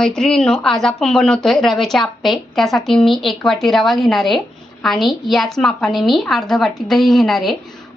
मैत्रिणींनो आज आपण बनवतोय रव्याचे आप्पे. त्यासाठी मी एक वाटी रवा घेणार आहे आणि याच मापाने मी अर्ध वाटी दही घेणार. आहे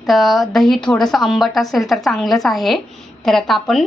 तर दही थोडंसं आंबट असेल तर चांगलंच आहे. तर आता आपण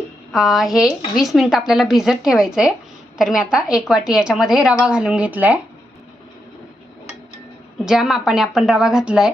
हे वीस मिनटं आपल्याला भिजत ठेवायचं आहे तर मी आता एक वाटी याच्यामध्ये रवा घालून घेतला आहे ज्या मापाने आपण रवा घातला आहे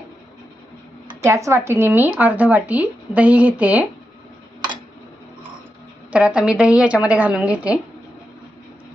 त्याच वाटीने मी अर्ध वाटी दही घेते. तर आता मी दही याच्यामध्ये घालून घेते.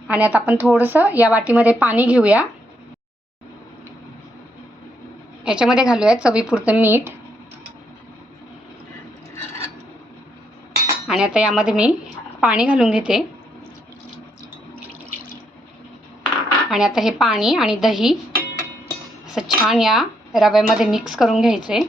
आणि आता आपण थोडंसं या वाटीमध्ये पाणी घेऊया. याच्यामध्ये घालूया चवीपुरतं मीठ. आणि आता यामध्ये मी पाणी घालून घेते. आणि आता हे पाणी आणि दही असं छान या रव्यामध्ये मिक्स करून घ्यायचे.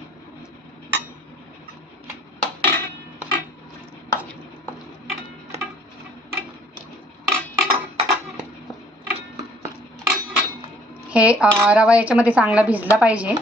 हे रवा याच्यामध्ये चांगला भिजला पाहिजे.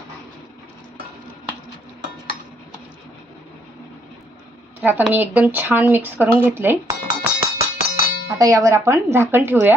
तर आता मी एकदम छान मिक्स करून घेतले. आता यावर आपण झाकण ठेवूया.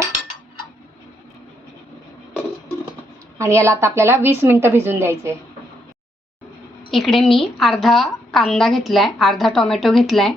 आणि याला आता आपल्याला वीस मिनटं भिजून द्यायचे इकडे मी अर्धा कांदा घेतलाय अर्धा टोमॅटो घेतलाय.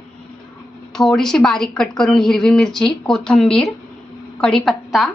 थोडीशी बारीक कट करून हिरवी मिरची कोथिंबीर कढीपत्ता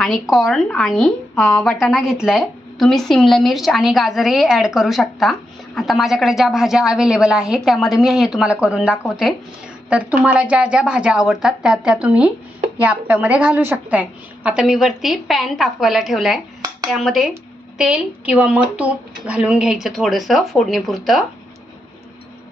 आणि कॉर्न आणि वटाणा वाटाणा घेतला आहे तुम्ही सिमला मिर्च आणि गाजरही ॲड करू शकता. आता माझ्याकडे ज्या भाज्या अवेलेबल आहे त्यामध्ये मी हे तुम्हाला करून दाखवते. तर तुम्हाला ज्या ज्या भाज्या आवडतात त्या त्या तुम्ही या आप्प्यामध्ये घालू शकताय. आता मी वरती पॅन तापवायला ठेवला आहे त्यामध्ये तेल किंवा मग तूप घालून घ्यायचं थोडंसं फोडणीपुरतं.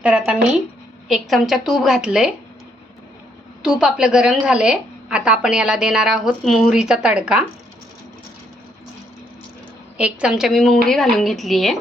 तर आता मी एक चमचा तूप घातले तूप आपलं गरम झाले आता आपण याला देणार आहोत मोहरीचा तडका. एक चमचा मी मोहरी घालून घेतली आहे.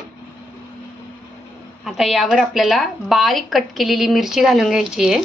आता यावर आपल्याला बारीक कट केलेली मिरची घालून घ्यायची आहे.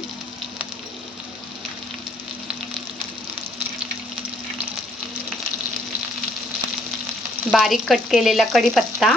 बारीक कट केलेला कढीपत्ता.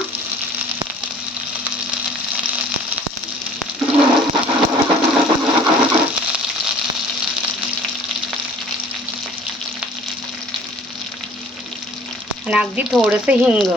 आणि अगदी थोडंसं हिंग.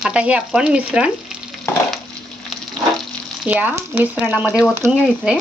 आता हे आपण मिश्रण या मिश्रणामध्ये ओतून घ्यायचंय.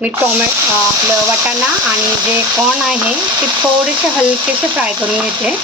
मी टोमॅ आपलं वाटाणा आणि जे कॉर्न आहे ते थोडेसे हलकेसे फ्राय करून घेते.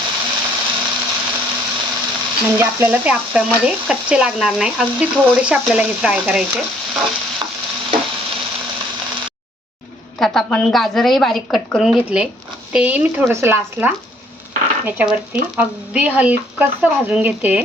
म्हणजे आपल्याला ते आपल्यामध्ये कच्चे लागणार नाही. अगदी थोडेसे आपल्याला हे फ्राय करायचे. त्यात आपण गाजरही बारीक कट करून घेतले. तेही मी थोडंसं लास्टला याच्यावरती अगदी हलकंसं भाजून घेते.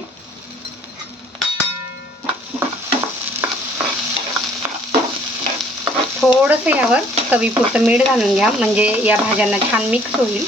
थोडंसं यावर चवीपुरतं मीठ घालून घ्या म्हणजे या भाज्यांना छान मिक्स होईल.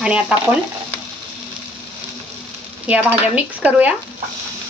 आणि आता आपण या भाज्या मिक्स करूया.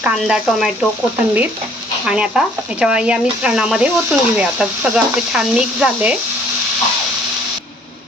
कांदा टोमॅटो कोथिंबीर. आणि आता याच्या या मिश्रणामध्ये ओतून घेऊया. आता सगळं आपलं छान मिक्स झाले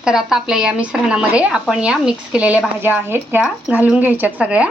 तर आता आपल्या या मिश्रणामध्ये आपण या मिक्स केलेल्या भाज्या आहेत त्या घालून घ्यायच्यात सगळ्या.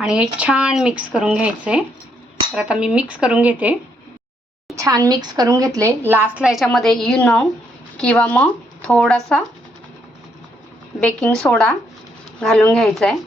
आणि हे छान मिक्स करून घ्यायचे तर आता मी मिक्स करून घेते. छान मिक्स करून घेतले. लास्टला याच्यामध्ये इनो किंवा मग थोडासा बेकिंग सोडा घालून घ्यायचा आहे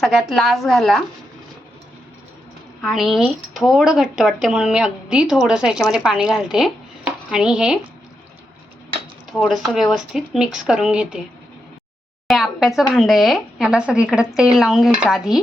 सगळ्यात लास्ट घाला. आणि थोडं घट्ट वाटते म्हणून मी अगदी थोडंसं याच्यामध्ये पाणी घालते. आणि हे थोडंसं व्यवस्थित मिक्स करून घेते. हे आप्याचं भांडं आहे. याला सगळीकडे तेल लावून घ्यायचं आधी.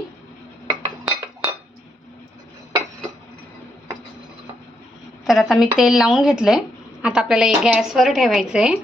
तर आता मी तेल लावून घेतलं. आहे आता आपल्याला हे गॅसवर ठेवायचं आहे.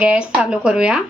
गॅस चालू करूया.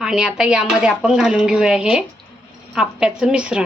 आणि आता यामध्ये आपण घालून घेऊया हे आप्याचं मिश्रण.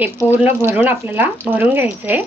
हे पूर्ण भरून आपल्याला भरून घ्यायचं आहे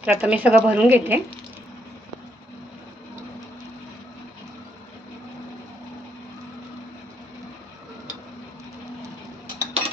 तर आता मी सगळं भरून घेते.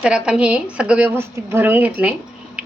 तर आता मी हे सगळं व्यवस्थित भरून घेतले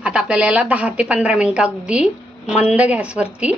आता आपल्याला याला दहा ते पंधरा मिनटं अगदी मंद गॅसवरती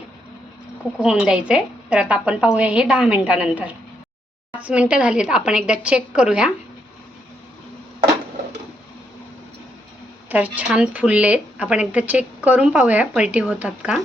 कुक होऊन द्यायचं आहे तर आता आपण पाहूया हे दहा मिनटानंतर. पाच मिनटं झालीत आपण एकदा चेक करूया. तर छान फुलले आपण एकदा चेक करून पाहूया पलटी होतात का?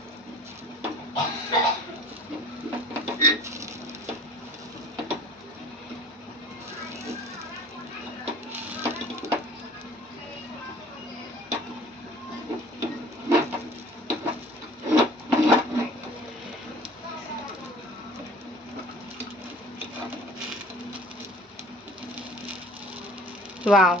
वाव.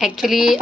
ॲक्च्युली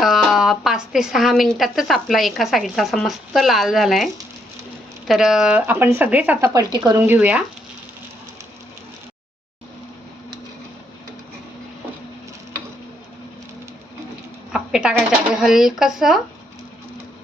पाच ते सहा मिनटातच आपला एका साईडचा असा मस्त लाल झाला आहे तर आपण सगळेच आता पलटी करून घेऊया. आप्पे टाकायच्या आधी हलकंसं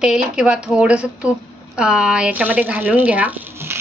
तेल किंवा थोडंसं तूप याच्यामध्ये घालून घ्या.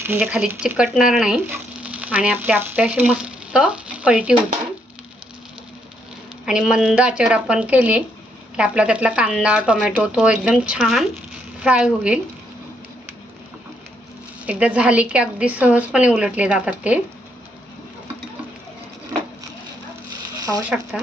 म्हणजे खाली चिकटणार नाही. आणि आपले आप्पे असे मस्त पलटी होतील. आणि मंद आचेवर आपण केले की आपला त्यातला कांदा टोमॅटो तो एकदम छान फ्राय होईल. एकदा झाली की अगदी सहजपणे उलटले जातात ते. पाहू शकता.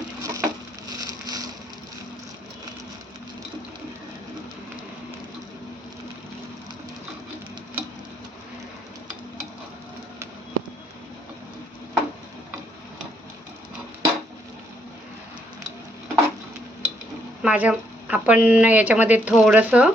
माझ्या आपण याच्यामध्ये थोडंसं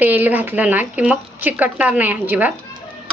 तेल घातलं ना की मग चिकटणार नाही अजिबात.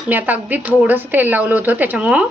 मी आता अगदी थोडंसं तेल लावलं होतं त्याच्यामुळं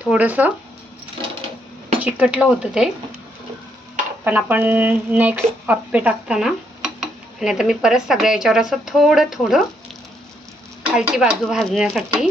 थोडंसं चिकटलं होतं ते. पण आपण नेक्स्ट आप्पे टाकताना आणि आता मी परत सगळ्या याच्यावर असं थोडं थोडं खालची बाजू भाजण्यासाठी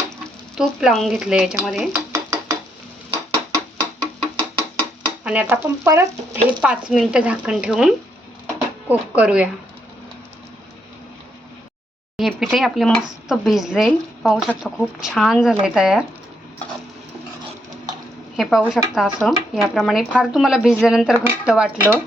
तूप लावून घेतलं याच्यामध्ये. आणि आता आपण परत हे पाच मिनटं झाकण ठेवून कुक करूया. हे पिठे आपले मस्त भिजले. पाहू शकता खूप छान झालंय तयार. हे पाहू शकता असं. याप्रमाणे फार तुम्हाला भिजल्यानंतर घट्ट वाटलं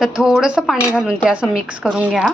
तर थोडंसं पाणी घालून ते असं मिक्स करून घ्या.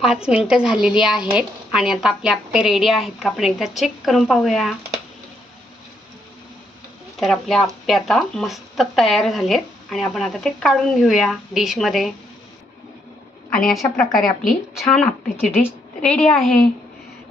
पाच मिनटं झालेली आहेत आणि आता आपले आपटे रेडी आहेत का आपण एकदा चेक करून पाहूया. तर आपले आप्पे आता मस्त तयार झालेत आणि आपण आता ते काढून घेऊया डिशमध्ये. आणि अशा प्रकारे आपली छान आप्प्याची डिश रेडी आहे.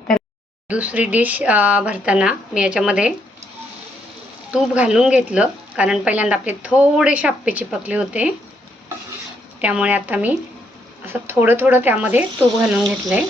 तर दुसरी डिश भरताना मी याच्यामध्ये तूप घालून घेतलं. कारण पहिल्यांदा आपले थोडेसे आप्पे चिपकले होते. त्यामुळे आता मी असं थोडं थोडं त्यामध्ये तूप घालून घेतलं आहे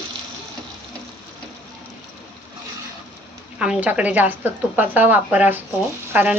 आमच्याकडे जास्त तुपाचा वापर असतो कारण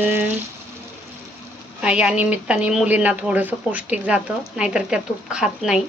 या निमित्ताने मुलींना थोडंसं पौष्टिक जातं नाहीतर त्या तूप खात नाही.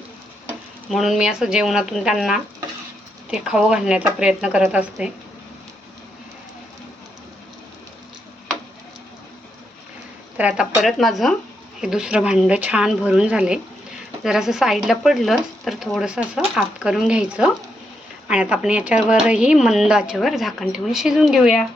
म्हणून मी असं जेवणातून त्यांना ते खाऊ घालण्याचा प्रयत्न करत असते. तर आता परत माझं हे दुसरं भांडं छान भरून झाले. जर असं साईडला पडलं तर थोडंसं असं आत करून घ्यायचं. आणि आता आपण याच्यावरही मंद आचेवर झाकण ठेवून शिजून घेऊया.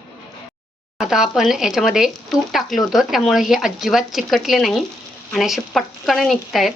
आता आपण याच्यामध्ये तूप टाकलं होतं त्यामुळे हे अजिबात चिकटले नाही आणि असे पटकन निघत आहेत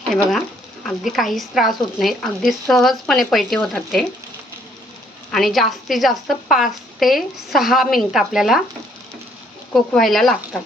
हे बघा अगदी काहीच त्रास होत नाही अगदी सहजपणे पैठे होतात ते. आणि जास्तीत जास्त पाच ते सहा मिनटं आपल्याला कुक व्हायला लागतात.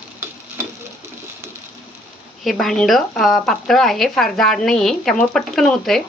हे भांडं पातळ आहे फार जाड नाही आहे त्यामुळे पटकन होतं आहे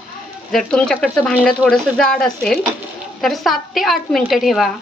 जर तुमच्याकडचं भांडं थोडंसं जाड असेल तर सात ते आठ मिनटं ठेवा.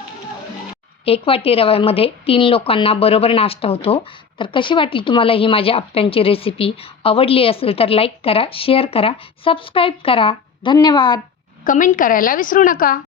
एक वाटी रव्यामध्ये तीन लोकांना बरोबर नाश्ता होतो. तर कशी वाटली तुम्हाला ही माझ्या आप्प्यांची रेसिपी आवडली असेल तर लाईक करा शेअर करा सबस्क्राईब करा. धन्यवाद. कमेंट करायला विसरू नका.